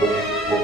Música